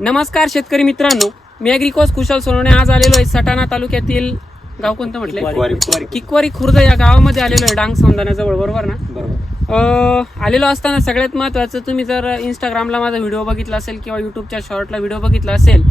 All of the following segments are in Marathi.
नमस्कार शेतकरी मित्रांनो. मी अॅग्रिकॉस कुशल सोनवणे. आज आलेलो आहे सटाणा तालुक्यातील गाव कोणतं म्हटलंय? किकवारी. खुर्द या गावामध्ये आलेलो आहे डांग सौंदाण्याजवळ बरोबर ना? बरोबर. आलेलो असताना सगळ्यात महत्त्वाचं तुम्ही जर इंस्टाग्रामला माझा व्हिडिओ बघितला असेल किंवा युट्यूबच्या शॉर्टला व्हिडिओ बघितला असेल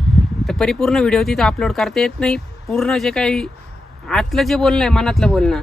तर परिपूर्ण व्हिडिओ तिथं अपलोड करता येत नाही. पूर्ण जे काही आतलं जे बोलणं आहे मनातलं बोलणं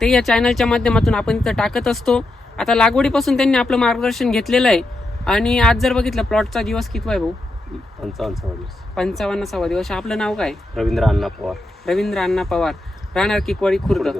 ते या चॅनलच्या माध्यमातून आपण तिथं टाकत असतो. आता लागवडीपासून त्यांनी आपलं मार्गदर्शन घेतलेलं आहे. आणि आज जर बघितलं प्लॉटचा दिवस किती आहे भाऊ? पंचावन्न सव्वा दिवस आपलं नाव काय? रवींद्र अण्णा पवार. रवींद्र अण्णा पवार. राहणार किकवाडी खुर्द.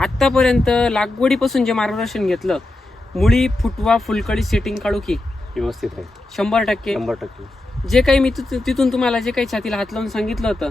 आत्तापर्यंत लागवडीपासून जे मार्गदर्शन घेतलं मुळी फुटवा फुलकळी सेटिंग काढू की व्यवस्थित आहे. शंभर टक्के. शंभर टक्के. जे काही मी तिथं- तिथून तुम्हाला जे काही छातीला हात लावून सांगितलं होतं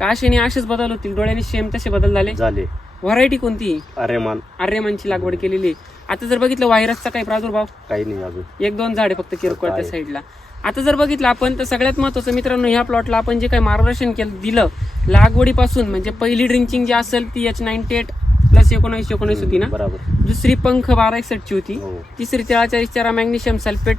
का अशाने असेच बदल होतील? डोळ्याने सेम तसे बदल झाले? झाले. व्हरायटी कोणती? आर्यमान. आर्यमानची लागवड केलेली. आहे. आता जर बघितलं व्हायरसचा काही प्रादुर्भाव? काही नाही अजून. एक दोन झाडे फक्त किरकोळ त्या. साईडला आता जर बघितलं आपण तर सगळ्यात महत्वाचं मित्रांनो ह्या प्लॉटला आपण जे काही मार्गदर्शन केलं दिलं लागवडीपासून म्हणजे पहिली ड्रिंचिंग जी असेल ती एच नाईन्टी एट प्लस एकोणीस एकोणीस होती ना? बरोबर. दुसरी पंख बारा एकसठची होती. हो. तिसरी तेळा चाळीस चारा मॅग्नेशियम सल्फेट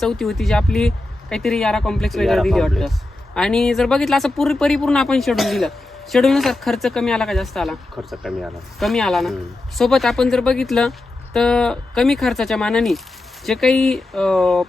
चौथी होती जी आपली काहीतरी यारा कॉम्प्लेक्स वगैरे दिली वाटतं. आणि जर बघितलं असं पूर्ण परिपूर्ण आपण शेड्यूल दिलं शेड्यूलनुसार खर्च कमी आला का जास्त आला? खर्च कमी आला. कमी आला ना. सोबत आपण जर बघितलं तर कमी खर्चाच्या मानाने जे काही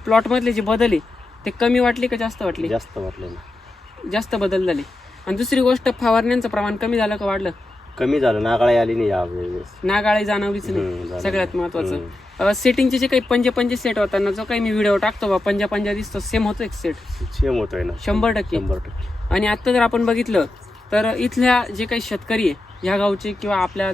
प्लॉटमधले जे बदल आहे ते कमी वाटले का जास्त वाटले? जास्त वाटलं ना. जास्त बदल झाले. आणि दुसरी गोष्ट फवारण्यांचं प्रमाण कमी झालं का वाढलं? कमी झालं. नागाळी आली नाही यावेळेस. नागाळे जाणवलीच हम्म, नाही. सगळ्यात महत्वाचं सेटिंगचे जे काही पंजे पंजे सेट होताना जो काही मी व्हिडिओ टाकतो बा पंजा पंजा दिसतो सेम होतो एक सेट सेम होतोय ना. शंभर टक्के. शंभर टक्के. आणि आता जर आपण बघितलं तर इथल्या जे काही शेतकरी आहे ह्या गावचे किंवा आपल्या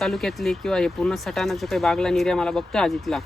तालुक्यातले किंवा हे पूर्ण सटाणा जो काही बागला निर्या मला बघतोय आज इथला.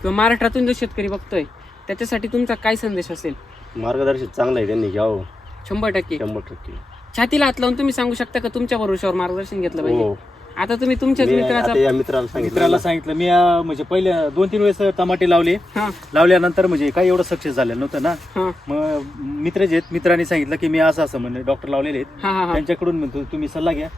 किंवा महाराष्ट्रातून जो शेतकरी बघतोय त्याच्यासाठी तुमचा काय संदेश असेल? मार्गदर्शन चांगलं आहे त्यांनी घ्यावं. शंभर टक्के. शंभर टक्के. छातीला हात लावून तुम्ही सांगू शकता का तुमच्या भरोशावर मार्गदर्शन घेतलं पाहिजे? हो. आता तुम्ही तुमच्याच मी मित्राचा आता या मित्राला सांगितलं. मित्राला सांगितलं. मी अं, म्हणजे पहिले दोन तीन वेळेस टमाटे लावले. हा. लावल्यानंतर म्हणजे काही एवढं सक्सेस झालेलं नव्हतं ना. हा. मग मित्र जे आहेत मित्रांनी सांगितलं की मी असं असं म्हणजे डॉक्टर लावलेले आहेत. हा हा हा. त्यांच्याकडून म्हणतो तुम्ही सल्ला घ्या.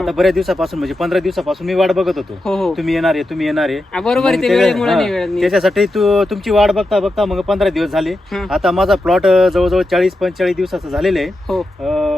आता बऱ्याच दिवसापासून म्हणजे पंधरा दिवसापासून मी वाट बघत होतो. हो हो. तुम्ही येणार आहे तुम्ही येणार आहे. हा, बरोबर आहे मग ते ते- वेळेमुळे नाही वेळ नाही. त्याच्यासाठी तू तुमची वाट बघता बघता मग पंधरा दिवस झाले. हं. आता माझा प्लॉट जवळजवळ चाळीस पंचेचाळीस दिवसाचं झालेलं आहे. हो. अं,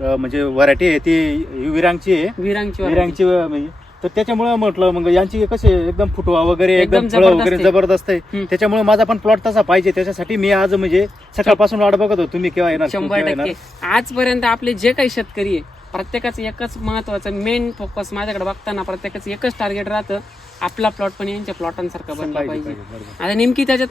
म्हणजे व्हरायटी आहे ती विरांगची आहे. विरांगची म्हणजे. तर त्याच्यामुळे म्हटलं मग यांची कसे एकदम फुटवा वगैरे एकदम फळं वगैरे जबरदस्त आहे. त्याच्यामुळे माझा पण प्लॉट तसा पाहिजे. त्याच्यासाठी मी आज म्हणजे सकाळपासून वाट बघत होतो. तुम्ही केव्हा येणार शंभर टक्के. आजपर्यंत आपले जे काही शेतकरी आहे प्रत्येकाचं एकच महत्वाचं मेन फोकस माझ्याकडे बघताना प्रत्येकाचं एकच टार्गेट राहतं आपला प्लॉट पण यांच्या प्लॉटांसारखा बनला पाहिजे आता नेमकी त्याच्यात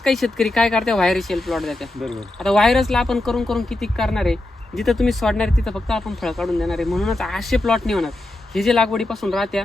काही शेतकरी काय करते? व्हायरस येईल प्लॉट देतात. बरोबर. आता व्हायरसला आपण करून करून किती करणार आहे? जिथं तुम्ही सोडणार आहे तिथं फक्त आपण फळ काढून देणार आहे. म्हणूनच असे प्लॉट नाही होणार. हे जे लागवडीपासून राहत्या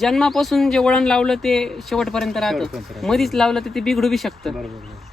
जन्मापासून जे वळण लावलं ते शेवटपर्यंत राहतं. मधीच लावलं तर ते बिघडू बी शकतं.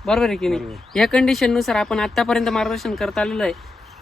बरोबर, आहे की नाही. या कंडिशननुसार आपण आतापर्यंत मार्गदर्शन करत आलेलो आहे.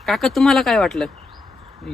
काका तुम्हाला काय वाटलं?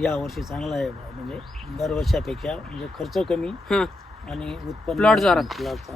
या वर्षी चांगला आहे म्हणजे दरवर्षापेक्षा म्हणजे खर्च कमी हा. आणि उत्पन्न Plot जोरात.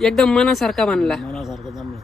एकदम मनासारखा बनला. मनासारखं जमलं.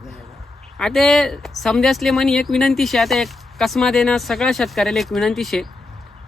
आता समजासले म्हणी एक विनंती शे आता एक कसमा देणं सगळ्या शेतकऱ्याला एक विनंती शे.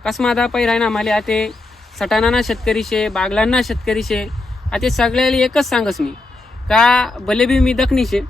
कसमादा पैरायना मला आते सटाणाना शेतकरी शे बागलांना शेतकरी शे. आता सगळ्याला एकच सांगस मी का भले बी मी दखनी शे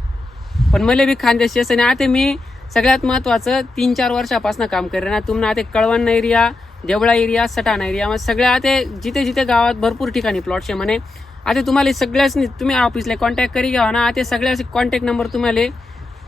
पण मले बी खानदेश आणि आता मी सगळ्यात महत्वाचं तीन चार वर्षापासून काम करेन. ना तुम्हाला आता Kalwan area Deola area Satana area मग सगळ्या आता जिथे जिथे गावात भरपूर ठिकाणी प्लॉट शे म्हणे. आता तुम्हाला सगळ्याच तुम्ही ऑफिसला कॉन्टॅक्ट करी घ्या ना आता सगळ्या कॉन्टॅक्ट नंबर तुम्हाला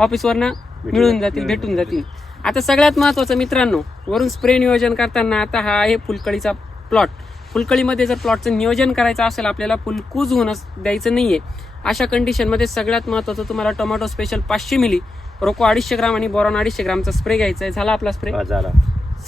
ऑफिसवरनं मिळून जातील भेटून जातील. आता सगळ्यात महत्वाचं मित्रांनो वरून स्प्रे नियोजन करताना आता हा आहे फुलकळीचा प्लॉट फुलकळीमध्ये जर प्लॉटचं नियोजन करायचं असेल आपल्याला फुलकूज होणं द्यायचं नाहीये. अशा कंडिशनमध्ये सगळ्यात महत्वाचं तुम्हाला टोमॅटो स्पेशल पाचशे मिली रोको अडीचशे ग्राम आणि बोरॉन अडीचशे ग्रामचा स्प्रे घ्यायचा आहे झाला आपला स्प्रे झाला.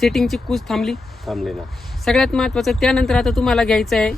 सेटिंगची कूज थांबली. थांबले ना. सगळ्यात महत्वाचं त्यानंतर आता तुम्हाला घ्यायचं आहे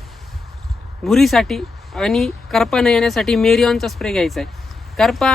भुरीसाठी आणि करपा न येण्यासाठी मेरिऑनचा स्प्रे घ्यायचा आहे करपा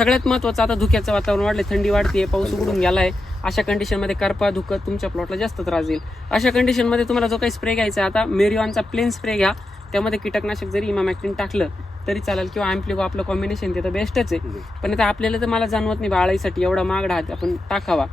सगळ्यात महत्वाचं आता धुक्याचं वातावरण वाढलं थंडी वाढते पाऊस उघडून गेलाय. अशा कंडिशनमध्ये करपा धुकं तुमच्या प्लॉटला जास्त त्रास देईल अशा कंडिशनमध्ये तुम्हाला जो काही स्प्रे घ्यायचा आता मेरिओनचा प्लेन स्प्रे घ्या. त्यामध्ये कीटकनाशक जरी इमामॅक्टिन टाकलं तरी चालेल किंवा अँप्लिको आपलं कॉम्बिनेशन ते तर बेस्टच आहे. पण आता आपल्याला तर मला जाणवत नाही बाळाईसाठी एवढा मागडा हात आपण टाकावा.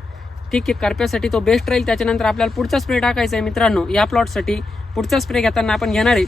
ठीक आहे करप्यासाठी तो बेस्ट राहील त्याच्यानंतर आपल्याला पुढचा स्प्रे टाकायचा आहे मित्रांनो या प्लॉटसाठी पुढचा स्प्रे घेताना आपण घेणार आहे.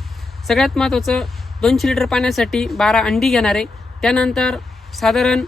सगळ्यात महत्त्वाचं दोनशे लिटर पाण्यासाठी बारा अंडी घेणार आहे. त्यानंतर साधारण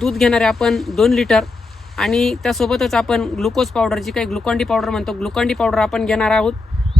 दूध घेणारे आपण दोन लिटर आणि त्यासोबतच आपण ग्लुकोज पावडर जी काही ग्लुकॉन्डी पावडर म्हणतो ग्लुकॉन्डी पावडर आपण घेणार आहोत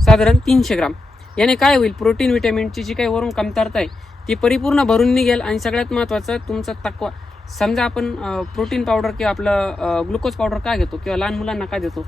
साधारण तीनशे ग्राम. याने काय होईल? प्रोटीन विटॅमिनची जी काही वरून कमतरता आहे ती परिपूर्ण भरून निघेल आणि सगळ्यात महत्त्वाचं तुमचा तक्वा. समजा आपण प्रोटीन पावडर किंवा आपलं ग्लुकोज पावडर का घेतो? किंवा लहान मुलांना का देतो?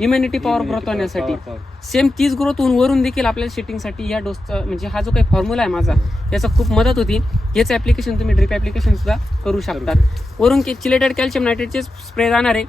इम्युनिटी पॉवर ग्रोथ होण्यासाठी. सेम तीच ग्रोथ होऊन वरून देखील आपल्याला शेटिंगसाठी या डोसचा म्हणजे हा जो काही फॉर्म्युला आहे माझा याचा खूप मदत होती. याचं ॲप्लिकेशन तुम्ही ड्रिप ॲप्लिकेशन सुद्धा करू शकतात वरून की चिलेटेड कॅल्शियम नायट्रेटचे स्प्रे जाणार. आहे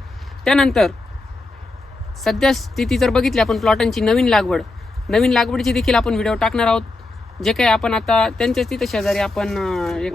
त्यानंतर सध्या स्थिती जर बघितली आपण प्लॉटांची नवीन लागवड नवीन लागवडीची देखील आपण व्हिडिओ टाकणार आहोत. जे काही आपण आता त्यांच्याच तिथे शेजारी आपण एक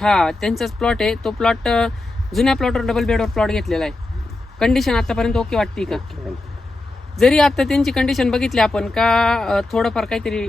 हा त्यांचाच प्लॉट आहे. तो प्लॉट जुन्या प्लॉटवर डबल बेडवर प्लॉट घेतलेला आहे. कंडिशन आतापर्यंत ओके वाटते का? जरी आता त्यांची कंडिशन बघितली आपण का थोडंफार काहीतरी.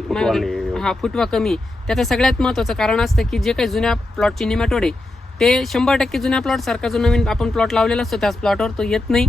हा फुटवा कमी. त्याचं सगळ्यात महत्वाचं कारण असतं की जे काही जुन्या प्लॉटची निमॅटोड आहे ते शंभर टक्के जुन्या प्लॉट सारखा जो नवीन आपण प्लॉट लावलेला असतो त्याच प्लॉटवर तो येत नाही.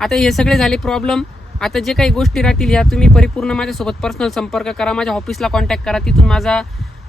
आता हे सगळे झाले प्रॉब्लेम आता जे काही गोष्टी राहतील ह्या तुम्ही परिपूर्ण माझ्यासोबत पर्सनल संपर्क करा. माझ्या ऑफिसला कॉन्टॅक्ट करा. तिथून माझा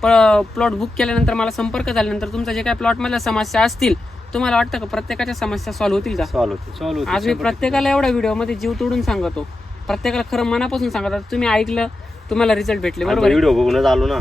प्लॉट बुक केल्यानंतर मला संपर्क झाल्यानंतर तुमच्या जे काही प्लॉटमधल्या समस्या असतील तुम्हाला वाटतं का प्रत्येकाच्या समस्या सॉल्व्ह होतील का? सॉल्व होते आज मी प्रत्येकाला एवढ्या व्हिडिओमध्ये जीव तोडून सांगतो. प्रत्येकाला खरं मनापासून सांगत. आता तुम्ही ऐकलं तुम्हाला रिझल्ट भेटले बरोबर? व्हिडिओ बघूनच आलो ना.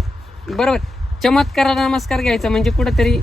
बरोबर. चमत्कार नमस्कार घ्यायचा म्हणजे कुठेतरी.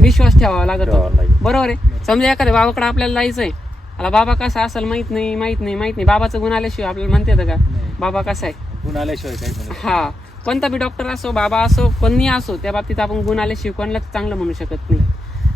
विश्वास ठेवावा लागतो. ठेवावा लागेल. बरोबर आहे? समजा एखाद्या बाबाकडे आपल्याला जायचंय. मला बाबा कसा असेल माहीत नाही माहीत नाही माहीत नाही. बाबाचं गुण आल्याशिवाय आपल्याला म्हणते येतं का? बाबा कसा आहे? गुण आल्याशिवाय काही म्हणत हा. कोणता बी डॉक्टर असो बाबा असो कोणी असो त्या बाबतीत आपण गुण आल्याशिवाय कोणालाच चांगलं म्हणू शकत नाही.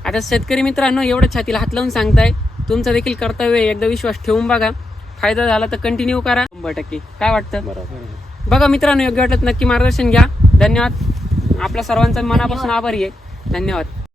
आता शेतकरी मित्रांनो एवढं छातीला हात लावून सांगताय. तुमचं देखील कर्तव्य आहे एकदा विश्वास ठेवून बघा. फायदा झाला तर कंटिन्यू करा. शंभर टक्के. काय वाटतं? बरोबर बघा मित्रांनो योग्य वाटलं तर नक्की मार्गदर्शन घ्या. धन्यवाद. आपल्या सर्वांचा मनापासून आभारी आहे. धन्यवाद.